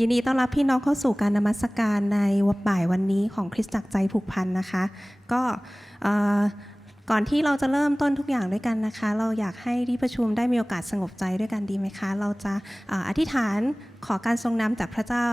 ยินดีต้อนรับพี่น้องเข้าสู่การนมัสการในวันบ่ายวันนี้ของคริสตจักรใจผูกพันนะคะ ก็ก่อนที่เราจะเริ่มต้นทุกอย่างด้วยกันนะคะ เราอยากให้ที่ประชุมได้มีโอกาสสงบใจด้วยกันดีไหมคะ เราจะออธิษฐานขอการทรงนำจากพระเจ้า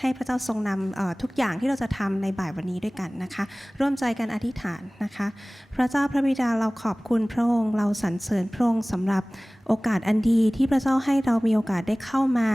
ให้พระเจ้าทรงนำทุกอย่างที่เราจะทำในบ่ายวันนี้ด้วยกันนะคะ ร่วมใจกันอธิษฐานนะคะ พระเจ้าพระบิดาเราขอบคุณพระองค์เราสรรเสริญพระองค์สำหรับโอกาสอันดีที่พระเจ้าให้เรามีโอกาสได้เข้ามา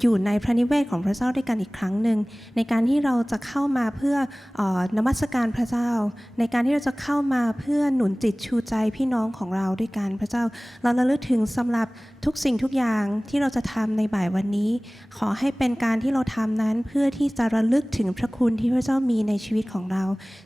อยู่ในพระนิเวศของพระเจ้าด้วยกันอีกครั้งหนึ่งในการที่เราจะเข้ามาเพื่ออนมัสการพระเจ้า ในการที่เราจะเข้ามาเพื่อหนุนจิตชูใจพี่น้องของเราด้วยกันพระเจ้า เราระลึกถึงสำหรับทุกสิ่งทุกอย่างที่เราจะทำในบ่ายวันนี้ ขอให้เป็นการที่เราทำนั้นเพื่อที่จะระลึกถึงพระคุณที่พระเจ้ามีในชีวิตของเรา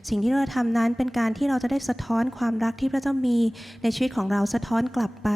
สิ่งที่เราทำนั้นเป็นการที่เราจะได้สะท้อนความรักที่พระเจ้ามีในชีวิตของเราสะท้อนกลับไป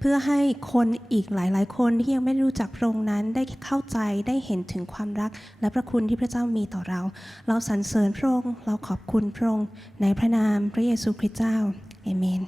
เพื่อให้คนอีกหลาย ๆ คนที่ยังไม่รู้จักพระองค์นั้นได้เข้าใจได้เห็นถึงความรัก และพระคุณที่พระเจ้ามีต่อเรา เราสรรเสริญพระองค์เราขอบคุณพระองค์ในพระนามพระเยซูคริสต์เจ้าเอเมน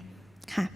ค่ะ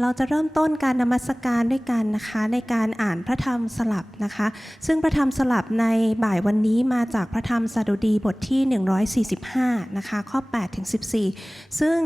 เราจะเริ่มต้นการนมัสการด้วยกันนะคะในการอ่านพระธรรมสลับนะคะ ซึ่งพระธรรมสลับในบ่ายวันนี้มาจากพระธรรมสดุดีบทที่ 145 นะคะ ข้อ8ถึง14 ซึ่ง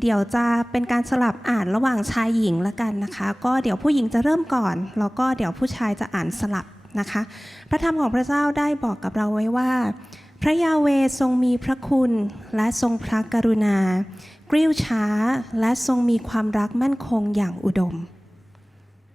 เดี๋ยวจะเป็นการสลับอ่านระหว่างชายหญิงละกันนะคะ ก็เดี๋ยวผู้หญิงจะเริ่มก่อน แล้วก็เดี๋ยวผู้ชายจะอ่านสลับ นะคะ พระธรรมของพระเจ้าได้บอกกับเราไว้ว่า พระยาเวทรงมีพระคุณและทรงพระกรุณา กริ้วช้าและทรงมีความรักมั่นคงอย่างอุดม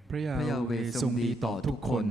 พระพระยายาเวเวททททรรงงดีดีต่ต่ออทุทุกกคคนน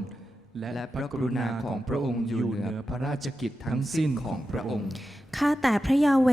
และพระกรุณาของพระองค์อยู่เหนือพระราชกิจทั้งสิ้นของพระองค์ข้าแต่พระยาเว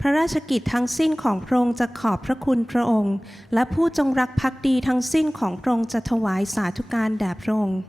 พระราชกิจทั้งสิ้นของพระองค์จะขอบพระคุณพระองค์ และผู้จงรักภักดีทั้งสิ้นของพระองค์จะถวายสาธุการแด่พระองค์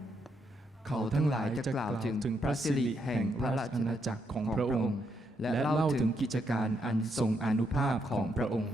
เขาทั้งหลายจะกล่าวถึงพระสิริแห่งพระราชอาณาจักรของพระองค์ และเล่าถึงกิจการอันทรงอานุภาพของพระองค์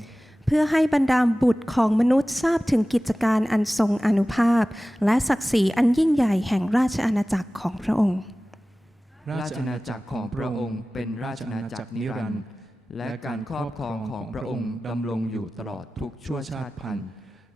เพื่อให้บรรดาบุตรของมนุษย์ทราบถึงกิจการอันทรงอานุภาพ และศักดิ์ศรีอันยิ่งใหญ่แห่งราชอาณาจักรของพระองค์ ราชอาณาจักรของพระองค์เป็นราชอาณาจักรนิรันดร์และการครอบครองของพระองค์ดำรงอยู่ตลอดทุกชั่วชาติพันธุ์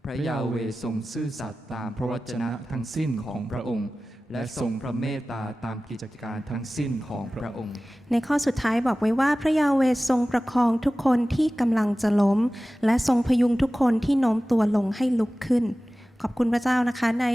พระยาเวทรงซื่อสัตย์ตามพระวจนะทั้งสิ้นของพระองค์ และทรงพระเมตตาตามกิจการทั้งสิ้นของพระองค์ ในข้อสุดท้ายบอกไว้ว่าพระยาเวทรงประคองทุกคนที่กำลังจะล้ม และทรงพยุงทุกคนที่โน้มตัวลงให้ลุกขึ้น ขอบคุณพระเจ้านะคะ ใน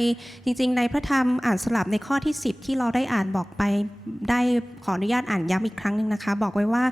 จริง ๆ ในพระธรรมอ่านสลับในข้อที่ 10 ที่เราได้อ่านบอกไป ได้ขออนุญาตอ่านย้ำอีกครั้งหนึ่งนะคะ บอกไว้ว่า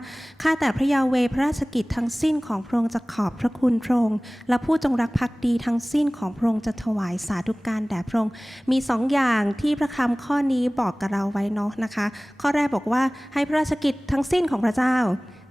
ข้าแต่พระยาเวพระราชกิจทั้งสิ้นของพระองค์จะขอบพระคุณพระองค์และผู้จงรักภักดีทั้งสิ้นของพระองค์จะถวายสาธุการแด่พระองค์มีสองอย่างที่พระคำข้อนี้บอกกับเราไว้เนาะนะคะ ข้อแรกบอกว่าให้พระราชกิจทั้งสิ้นของพระเจ้า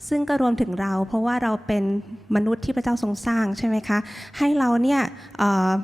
ซึ่งก็รวมถึงเราเพราะว่าเราเป็นมนุษย์ที่พระเจ้าทรงสร้างใช่ไหมคะ ให้เราเนี่ย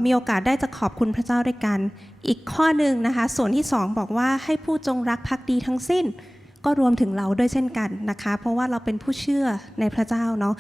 มีโอกาสได้จะขอบคุณพระเจ้าด้วยกัน อีกข้อหนึ่งนะคะ ส่วนที่สองบอกว่าให้ผู้จงรักภักดีทั้งสิ้น ก็รวมถึงเราด้วยเช่นกันนะคะ เพราะว่าเราเป็นผู้เชื่อในพระเจ้าเนาะ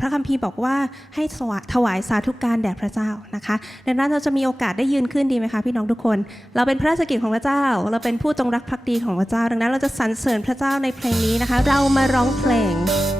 พระคัมภีร์บอกว่าให้ถวายถวายสาธุการแด่พระเจ้านะคะดังนั้นเราจะมีโอกาสได้ยืนขึ้นดีไหมคะพี่น้องทุกคน เราเป็นพระราชกิจของพระเจ้า เราเป็นผู้จงรักภักดีของพระเจ้า ดังนั้นเราจะสรรเสริญพระเจ้าในเพลงนี้นะคะ เรามาร้องเพลง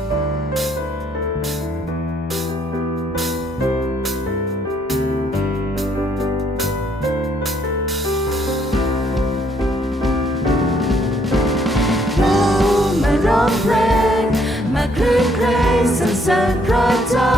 เสริญพระเจ้า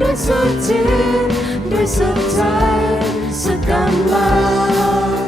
ด้วยสุดจิตด้วยสุดใจสุดกำลัง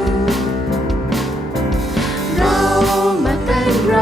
เรามาเต้นร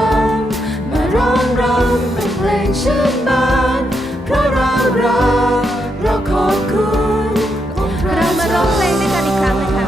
ำมาร้องรำเป็นเพลงชื่นบานเพราะเรารักเราขอบคุณองค์พระเรามาร้องเพลงด้วยกันอีกครั้งนึ่งค่ะ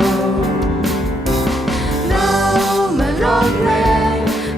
เรามาร้องเพลง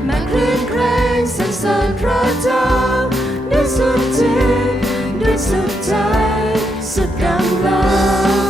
มาคลื่นเพลงสรรเสริญพระเจ้า สุดจิตด้วยสุดใจสุดกำลัง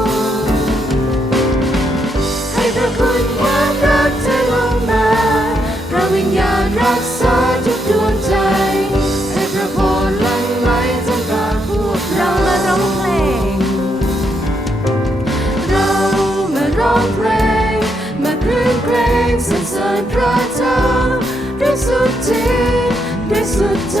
สุดใจ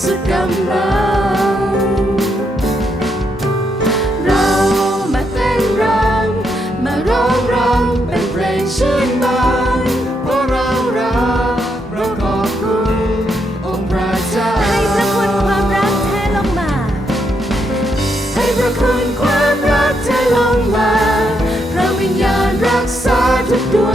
สุดกำลัง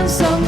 เป็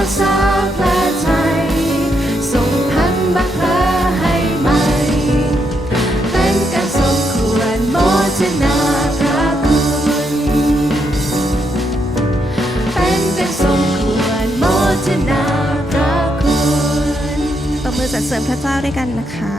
รงรักษาแผลใจทรงพันบาดแผลให้ใหม่เป็นการสมควรโมทนาพระคุณเป็นการสมควรโมทนาพระคุณตบมือสรรเสริญพระเจ้าด้วยกันนะคะ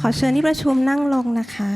ขอเชิญที่ประชุมนั่งลงนะคะ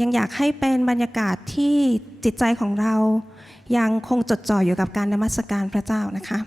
ยังอยากให้เป็นบรรยากาศที่จิตใจของเรายังคงจดจ่ออยู่กับการนมัสการพระเจ้านะคะ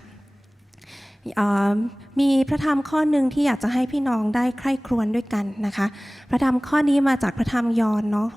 มีพระธรรมข้อหนึ่งที่อยากจะให้พี่น้องได้ใคร่ครวญด้วยกันนะคะ พระธรรมข้อนี้มาจากพระธรรมยอห์นเนาะ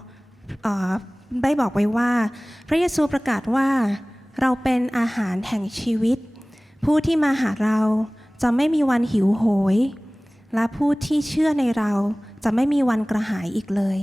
ได้บอกไว้ว่า พระเยซูประกาศว่าเราเป็นอาหารแห่งชีวิต ผู้ที่มาหาเราจะไม่มีวันหิวโหย และผู้ที่เชื่อในเราจะไม่มีวันกระหายอีกเลย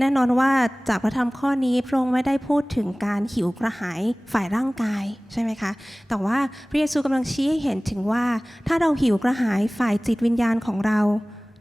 แน่นอนว่าจากพระธรรมข้อนี้พระองค์ไม่ได้พูดถึงการหิวกระหายฝ่ายร่างกายใช่ไหมคะ แต่ว่าพระเยซูกำลังชี้ให้เห็นถึงว่า ถ้าเราหิวกระหายฝ่ายจิตวิญญาณของเรา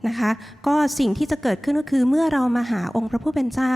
นะคะก็สิ่งที่จะเกิดขึ้นก็คือเมื่อเรามาหาองค์พระผู้เป็นเจ้า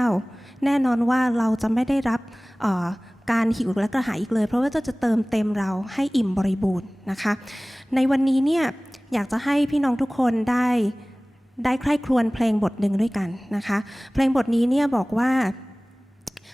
แน่นอนว่าเราจะไม่ได้รับการหิวและกระหายอีกเลย เพราะว่าจะจะเติมเต็มเราให้อิ่มบริบูรณ์นะคะ ในวันนี้เนี่ยอยากจะให้พี่น้องทุกคนได้ ได้ใคร่ครวญเพลงบทหนึ่งด้วยกันนะคะ เพลงบทนี้เนี่ยบอกว่า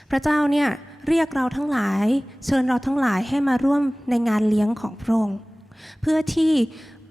พระเจ้าเนี่ยเรียกเราทั้งหลาย เชิญเราทั้งหลายให้มาร่วมในงานเลี้ยงของพระองค์เพื่อที่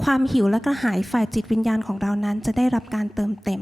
ความหิวและกระหายฝ่ายจิตวิญญาณของเรานั้น จะได้รับการเติมเต็ม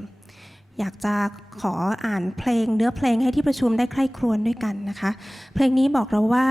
อยากจะขออ่านเพลงเนื้อเพลงให้ที่ประชุมได้ใคร่ครวญด้วยกันนะคะ เพลงนี้บอกเราว่า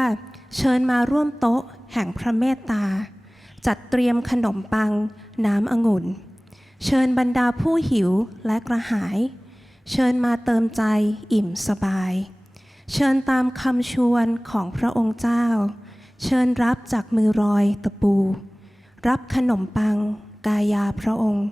เชิญมาร่วมโต๊ะแห่งพระเมตตา จัดเตรียมขนมปัง น้ำองุ่น เชิญบรรดาผู้หิวและกระหาย เชิญมาเติมใจอิ่มสบาย เชิญตามคำชวนของพระองค์เจ้า เชิญรับจากมือรอยตะปู รับขนมปัง กายาพระองค์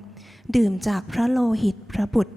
ดื่มจากพระโลหิตพระบุตร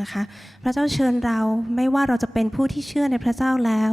นะคะพระเจ้าเชิญเราไม่ว่าเราจะเป็นผู้ที่เชื่อในพระเจ้าแล้ว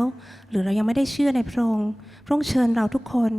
หรือเรายังไม่ได้เชื่อในพระองค์พระองค์เชิญเราทุกคน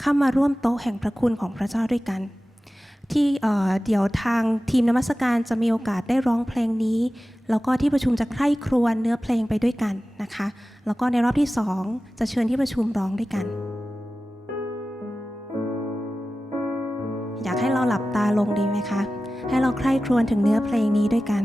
เข้ามาร่วมโต๊ะแห่งพระคุณของพระเจ้าด้วยกัน ที่เดี๋ยวทางทีมนมัสการจะมีโอกาสได้ร้องเพลงนี้ แล้วก็ที่ประชุมจะใคร่ครวญเนื้อเพลงไปด้วยกันนะคะ แล้วก็ในรอบที่สองจะเชิญที่ประชุมร้องด้วยกัน อยากให้เราหลับตาลงดีไหมคะ ให้เราใคร่ครวญถึงเนื้อเพลงนี้ด้วยกัน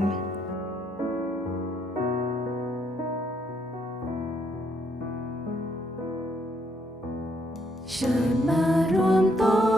เชิญมารวมโต๊ะ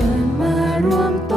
เชิญมารวมโต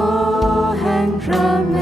แห่งพระเม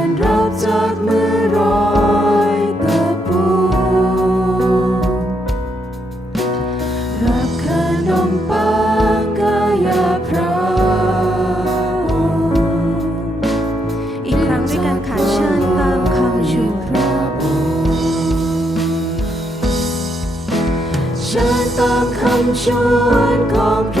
ชวนของพระอง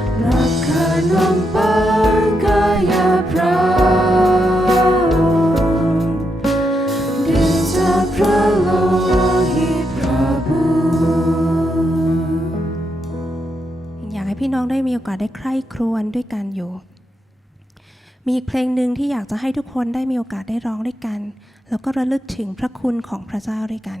เพลงหนึ่งที่อยากจะให้ทุกคนได้มีโอกาสได้ร้องด้วยกัน แล้วก็ระลึกถึงพระคุณของพระเจ้าด้วยกัน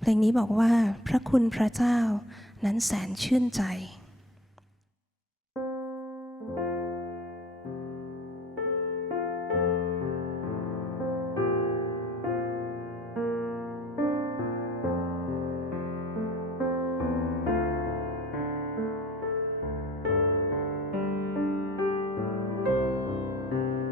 เพลงนี้บอกว่าพระคุณพระเจ้านั้นแสนชื่นใจ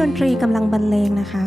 ดนตรีกำลังบรรเลงนะคะ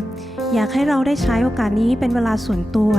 อยากให้เราได้ใช้โอกาสนี้เป็นเวลาส่วนตัว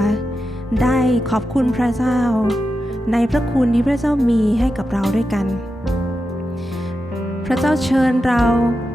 ได้ขอบคุณพระเจ้า ในพระคุณที่พระเจ้ามีให้กับเราด้วยกัน พระเจ้าเชิญเรา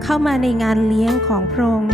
เข้ามาในงานเลี้ยงของพระองค์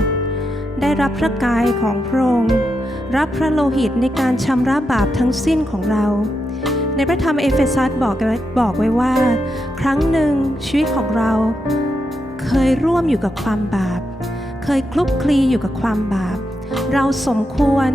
ได้รับพระกายของพระองค์รับพระโลหิตในการชำระบาปทั้งสิ้นของเรา ในพระธรรมเอเฟซัสบอกบอกไว้ว่า ครั้งหนึ่งชีวิตของเราเคยร่วมอยู่กับความบาป เคยคลุกคลีอยู่กับความบาป เราสมควร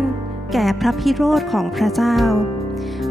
แก่พระพิโรธของพระเจ้า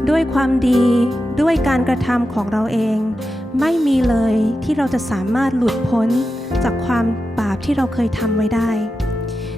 ด้วยความดีด้วยการกระทำของเราเอง ไม่มีเลยที่เราจะสามารถหลุดพ้นจากความบาปที่เราเคยทำไว้ได้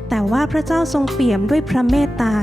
แต่ว่าพระเจ้าทรงเปี่ยมด้วยพระเมตตา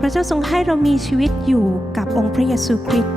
พระเจ้าทรงให้เรามีชีวิตอยู่กับองค์พระเยซูคริสต์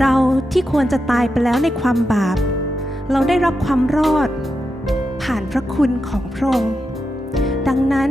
เราที่ควรจะตายไปแล้วในความบาป เราได้รับความรอดผ่านพระคุณของพระองค์ ดังนั้น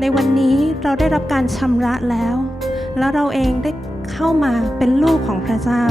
ในวันนี้เราได้รับการชำระแล้ว แล้วเราเองได้เข้ามาเป็นลูกของพระเจ้า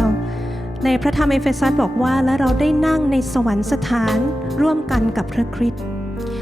ในพระธรรมเอเฟซัสบอกว่าและเราได้นั่งในสวรรคสถานร่วมกันกับพระคริสต์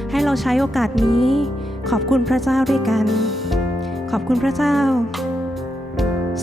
ให้เราใช้โอกาสนี้ ขอบคุณพระเจ้าด้วยกัน ขอบคุณพระเจ้า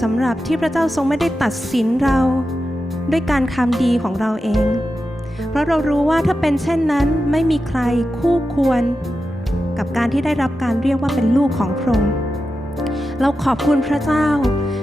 สำหรับที่พระเจ้าทรงไม่ได้ตัดสินเราด้วยการทำดีของเราเอง เพราะเรารู้ว่าถ้าเป็นเช่นนั้นไม่มีใครคู่ควร กับการที่ได้รับการเรียกว่าเป็นลูกของพระองค์เราขอบคุณพระเจ้า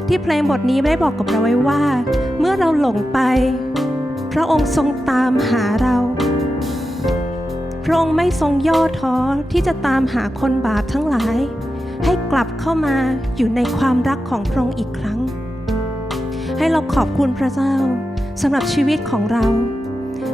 ที่เพลงบทนี้ได้บอกกับเราไว้ว่า เมื่อเราหลงไป พระองค์ทรงตามหาเรา พระองค์ไม่ทรงย่อท้อที่จะตามหาคนบาปทั้งหลาย ให้กลับเข้ามาอยู่ในความรักของพระองค์อีกครั้ง ให้เราขอบคุณพระเจ้าสำหรับชีวิตของเรา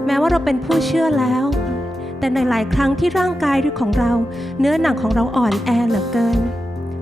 แม้ว่าเราเป็นผู้เชื่อแล้ว แต่ในหลายครั้งที่ร่างกายของเรา เนื้อหนังของเราอ่อนแอเหลือเกิน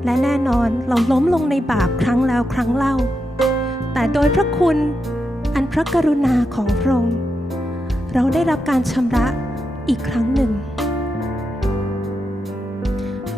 และแน่นอนเราล้มลงในบาปครั้งแล้วครั้งเล่า แต่โดยพระคุณอันพระกรุณาของพระองค์เราได้รับการชำระอีกครั้งหนึ่ง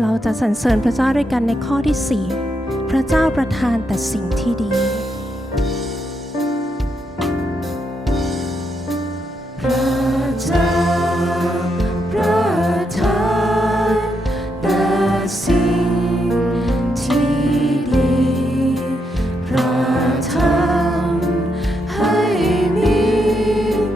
เราจะสรรเสริญพระเจ้าด้วยกันในข้อที่ 4 พระเจ้าประทานแต่สิ่งที่ดี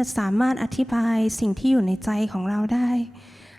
จะสามารถอธิบายสิ่งที่อยู่ในใจของเราได้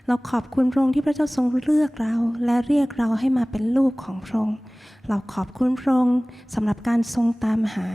เราขอบคุณพระองค์ที่พระเจ้าทรงเลือกเรา และเรียกเราให้มาเป็นลูกของพระองค์ เราขอบคุณพระองค์สำหรับการทรงตามหา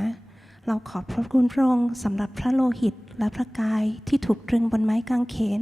เราขอบพระคุณพระองค์สำหรับพระโลหิตและพระกายที่ถูกตรึงบนไม้กางเขน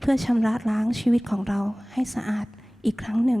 เพื่อชำระล้างชีวิตของเราให้สะอาดอีกครั้งหนึ่ง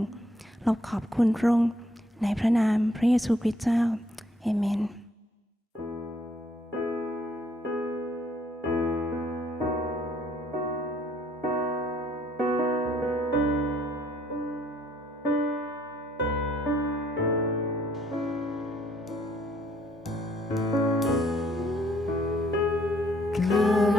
เราขอบคุณพระองค์ในพระนามพระเยซูคริสต์เจ้าเอเมน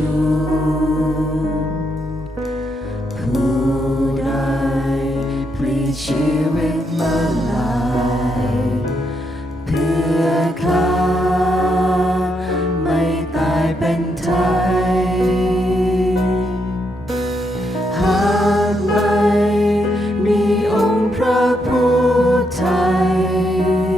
ชู